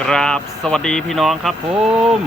กราบสวัสดีพี่น้องครับผม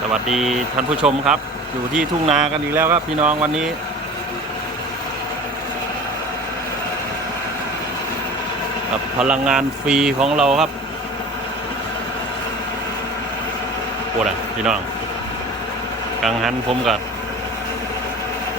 สวัสดีท่านผู้ชมครับ อยู่ที่ทุ่งนากันอีกแล้วครับพี่น้องวันนี้ กับพลังงานฟรีของเราครับโอ้ยพี่น้องกังหันผมกับ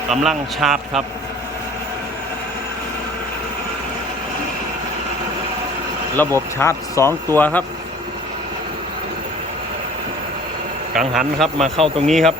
กำลังชาร์จครับ ระบบชาร์จ 2 ตัวครับ กังหันครับมาเข้าตรงนี้ครับ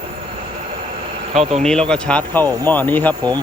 เข้าตรงนี้แล้วก็ชาร์จเข้าหม้อนี้ครับผม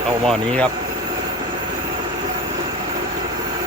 เข้าหม้อนี้ครับ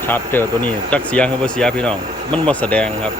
ชาร์จเจอตัวนี้จักเสียคือบ่เสียพี่น้อง มันบ่แสดงครับ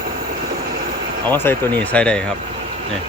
เอามาใส่ตัวนี้ใส่ได้ครับนี่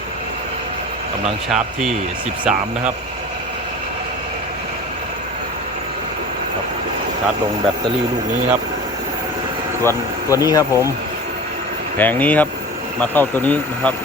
กำลังชาร์จที่ 13 นะครับาร์จลงแบตเตอรี่ลูกนี้ครับ ส่วนตัวนี้ครับผมแผงนี้ครับ มาเข้าตัวนี้นะครับ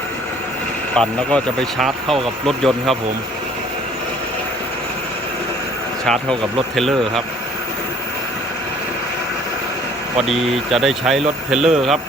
ปั่นแล้วก็จะไปชาร์จเข้ากับรถยนต์ครับผม ชาร์จเข้ากับรถเทรลเลอร์ครับพอดีจะได้ใช้รถเทรลเลอร์ครับ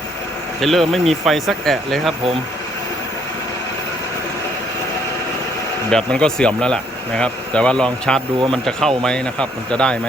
เทรลเลอร์ไม่มีไฟสักแอะเลยครับผมแบตมันก็เสื่อมแล้วล่ะนะครับ แต่ว่าลองชาร์จดูว่ามันจะเข้าไหมนะครับ มันจะได้ไหม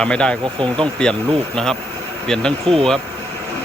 ถ้าไม่ได้ก็คงต้องเปลี่ยนลูกนะครับ เปลี่ยนทั้งคู่ครับ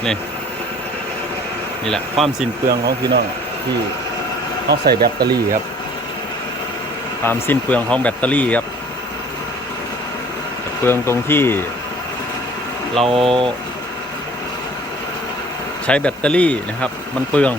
นี่นี่แหละความสิ้นเปลืองของพี่น้องที่เขาใส่แบตเตอรี่ครับ ความสิ้นเปลืองของแบตเตอรี่ครับเปลืองตรงที่เราใช้แบตเตอรี่นะครับ มันเปลือง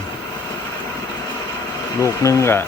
ลูกหนึงอะ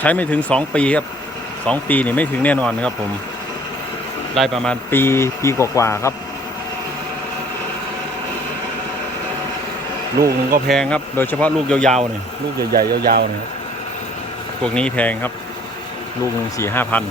ใช้ไม่ถึง2ปีครับ2ปีนี่ไม่ถึงแน่นอนครับผม ได้ประมาณปีปีกว่าๆครับ ลูกมันก็แพงครับ โดยเฉพาะลูกยาวๆเนี่ยลูกใหญ่ๆยาวๆเนี่ยครับพวกนี้แพงครับ ลูกหนึ่งสี่ห้าพัน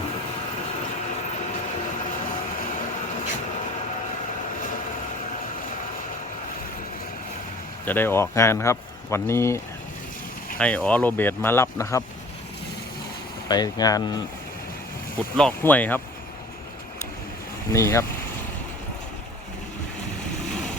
จะได้ออกงานครับ วันนี้ให้ออโรเบตมารับนะครับ ไปงานขุดลอกห้วยครับ นี่ครับ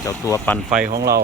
เจ้าตัวปั่นไฟของเรา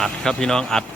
อัดครับพี่น้องอัด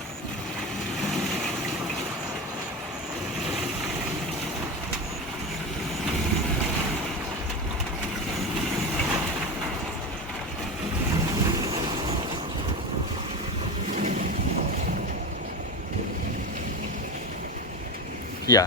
เฮีย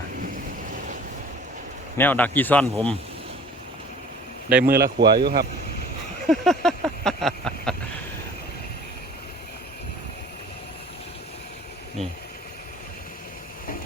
แนวดักกี้ซ่อนผม ได้มือละขวาอยู่ครับ นี่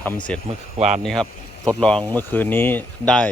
ทำเสร็จเมื่อวานนี้ครับ ทดลองเมื่อคืนนี้ได้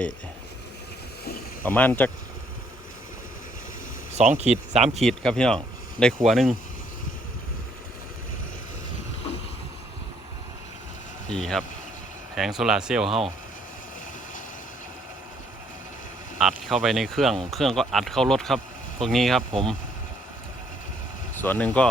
ประมาณจะสองขีดสามขีดครับพี่น้อง ได้ขวาหนึ่งนี่ครับ แผงโซลาร์เซลล์เฮาอัดเข้าไปในเครื่อง เครื่องก็อัดเข้ารถครับ พวกนี้ครับผม ส่วนหนึ่งก็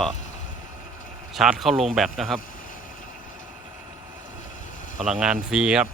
ชาร์จเข้าลงแบตนะครับ พลังงานฟรีครับ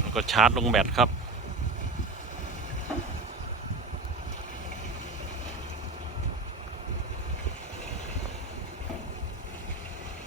แล้วก็ชาร์จลงแบตครับ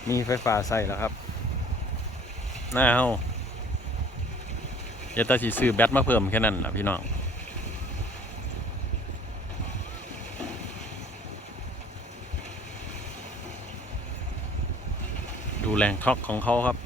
มีไฟฟ้าใส่แล้วครับหน้าเฮาเยตาสีซื้อแบตมาเพิ่มแค่นั้นนะพี่น้องดูแรงท็อกของเขาครับ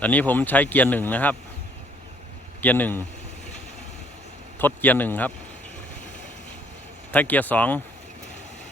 ตอนนี้ผมใช้เกียร์หนึ่งนะครับ เกียร์หนึ่งทดเกียร์หนึ่งครับ ถ้าเกียร์สอง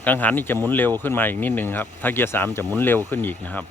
กังหันนี่จะหมุนเร็วขึ้นมาอีกนิดนึงครับ ถ้าเกียร์สามจะหมุนเร็วขึ้นอีกนะครับ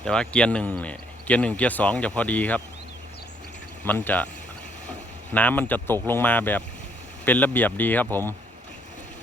แต่ว่าเกียร์หนึ่งเนี่ยเกียร์หนึ่งเกียร์สองจะพอดีครับ มันจะน้ำมันจะตกลงมาแบบเป็นระเบียบดีครับ ผม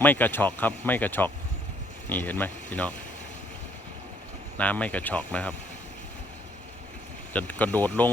ไม่กระชอกครับ ไม่กระชอก นี่เห็นไหมพี่น้องน้ำไม่กระชอกนะครับ จะกระโดดลง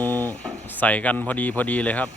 ใส่กันพอดีพอดีเลยครับ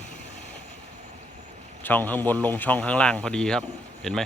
ช่องข้างบนลงช่องข้างล่างพอดีครับ เห็นไหม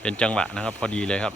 เป็นจังหวะนะครับ พอดีเลยครับ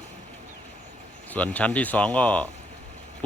ส่วนชั้นที่สองก็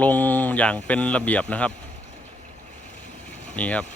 ลงอย่างเป็นระเบียบนะครับ นี่ครับ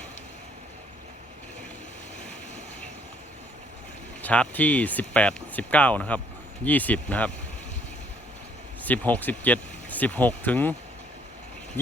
ชาร์จที่ 18 19 นะครับ 20 นะครับ 16 17 16 ถึง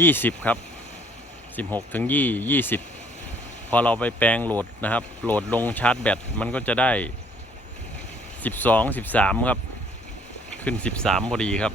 20 ครับ 16 ถึง 20 20 อเราไปแปลงโหลดนะครับ โหลดลงชาร์จแบตมันก็จะได้ 12 13 ครับ ขึ้น 13พอดีครับ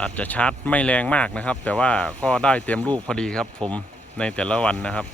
อาจจะชาร์จไม่แรงมากนะครับ แต่ว่าก็ได้เต็มลูกพอดีครับ ผมในแต่ละวันนะครับ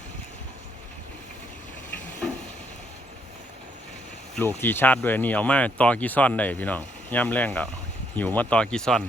ลูกที่ชาร์จด้วยนี่เอามาต่อกี่ซ่อนได้พี่น้องย่ำแรงก็หิวมาต่อกี่ซ่อน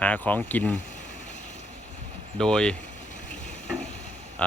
หาของกิน โดยอ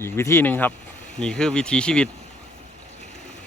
อีกวิธีหนึ่งครับ นี่คือวิธีชีวิต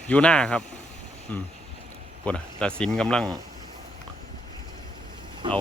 อยู่หน้าครับอืมปวดแต่สินกำลัง เอา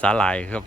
สาลายครับ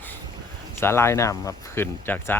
สาลายน้ำครับขึ้นจากสะ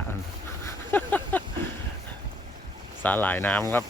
สาหร่ายน้ำครับ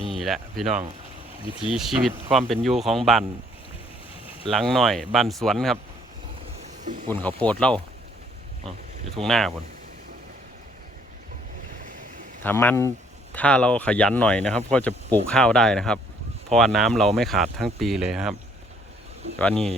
นี่แหละพี่น้อง วิถีชีวิตความเป็นอยู่ของบ้านหลังหน่อยบ้านสวนครับคุณเขาโพดเล่าอยู่ทุ่งหน้าคนถ้ามันถ้าเราขยันหน่อยนะครับ ก็จะปลูกข้าวได้นะครับ เพราะว่าน้ำเราไม่ขาดทั้งปีเลยครับแต่ว่านี่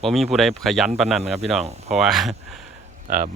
ว่มีผู้ใดขยันปานนั้นครับพี่น้อง เพราะว่า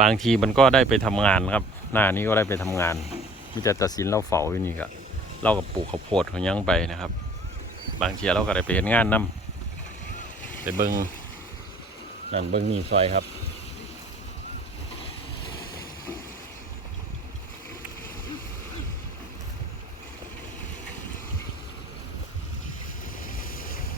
บางทีมันก็ได้ไปทำงานครับ หน้านี้ก็ได้ไปทำงานมิจะตัดสินเราเฝ้าอยู่นี่ก็ เรากับปลูกข้าวโพดของยังไปนะครับ บางเทียเราก็ได้ไปเห็นงานนํไปเบิงนั่นเบิงนี่ซอยครับ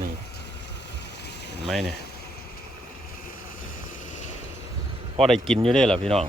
นี่เห็นไหมเนี่ยพ่อได้กินอยู่ได้เหรอพี่น้อง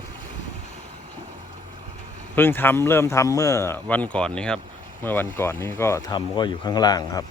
เพิ่งทำเริ่มทำเมื่อวันก่อนนี้ครับ เมื่อวันก่อนนี้ก็ทำก็อยู่ข้างล่างครับ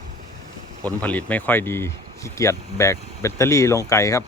ผลผลิตไม่ค่อยดีขี้เกียจแบกแบตเตอรี่ลงไกลครับ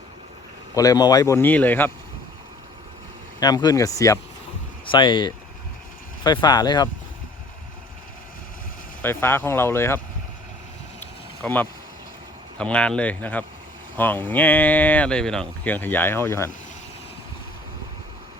ก็เลยมาไว้บนนี้เลยครับย่ามขึ้นกับเสียบใส่ไฟฟ้าเลยครับ ไฟฟ้าของเราเลยครับ ก็มาทำงานเลยนะครับ ห้องแง่เลยพี่น้องเครื่องขยายเขาอยู่หัน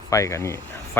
ไฟกันนี่ไฟ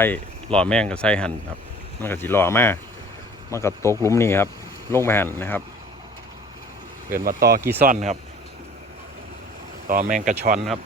หล่อแม่งกับไส้หันครับ มันก็สิหล่อมากมันก็ตกลุมนี่ครับลงไปหันนะครับเกิดมาต่อกีซ่อนครับ ต่อแมงกระชอนครับ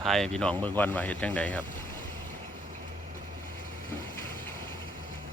ไทยพี่น้องเมืองก่อนว่าเห็ดจังไดครับ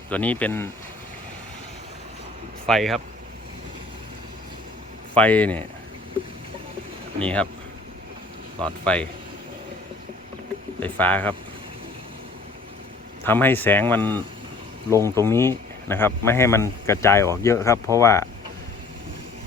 ตัวนี้เป็น ไฟครับ ไฟเนี่ยนี่ครับ หลอดไฟ ไฟฟ้าครับทำให้แสงมันลงตรงนี้นะครับ ไม่ให้มันกระจายออกเยอะครับ เพราะว่า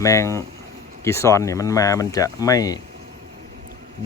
แมงกิซอนเนี่ยมันมามันจะไม่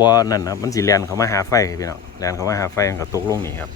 บอนั่นครับมันสีแลนเขามาหาไฟพี่น้องแลนเขามาหาไฟมันก็ตกลงนี่ครับ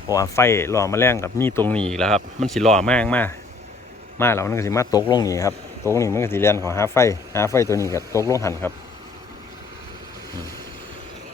เพราะว่าไฟหล่อมาแรงกับมีตรงนี้แล้วครับ มันสีหล่อมากมากมากแล้วมันก็สีมาตกลงนี่ครับตกลงนี่มันก็สีแลนเขาหาไฟ หาไฟตัวนี้ก็ตกลงหันครับ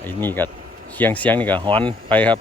ไอ้นี่ก็เคียงเสียงนี่ก็ฮอนไปครับ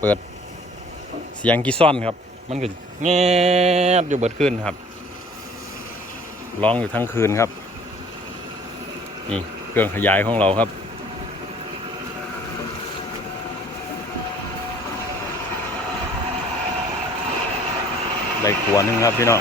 เปิดเสียงกีซ่อนครับ มันก็แงบอยู่เบิดขึ้นครับร้องอยู่ทั้งคืนครับ นี่เครื่องขยายของเราครับ ได้ขวดหนึงครับพี่น้อง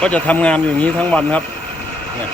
ก็จะทำงานอยู่อย่างนี้ทั้งวันครับเนี่ย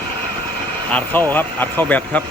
อัดเข้าครับอัดเข้าแบตครับ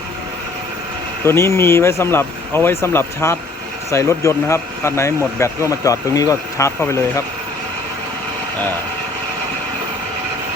ตัวนี้มีไว้สำหรับเอาไว้สำหรับชาร์จใส่รถยนต์นะครับคันไหนหมดแบตก็มาจอดตรงนี้ก็ชาร์จเข้าไปเลยครับอ่า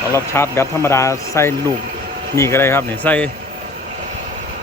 สำหรับชาร์จแบตธรรมดาใส่ลูกนี่ก็ได้ครับนี่ใส่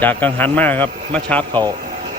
จากกังหันมากครับ มาชาร์จเขา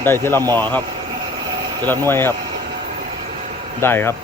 ได้ทีละหมอครับทีละหน่วยครับ ได้ครับ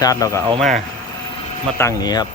ชาร์จเราก็เอามา มาตั้งนี้ครับ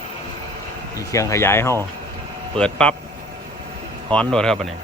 อีเครื่องขยายห้อเปิดปั๊บ ฮอนโดดครับอันนี้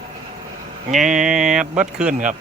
แงบเบิดขึ้นครับ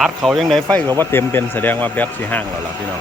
อัดเขายังไงไฟก็ว่าเต็มเป็นแสดงว่าแบตสีห้างแล้วล่ะพี่น้อง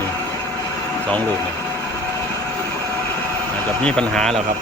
นี่สองลูกเนี่ยอาจจะมีปัญหาแล้วครับ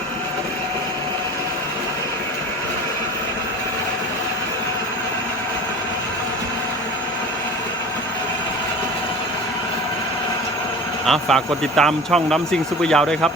อะฝากกดติดตามช่องดัมซิงซุปเปอร์ยาวด้วยครับ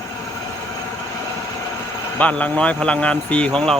บ้านลังน้อยพลังงานฟรีของเรา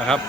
นะครับ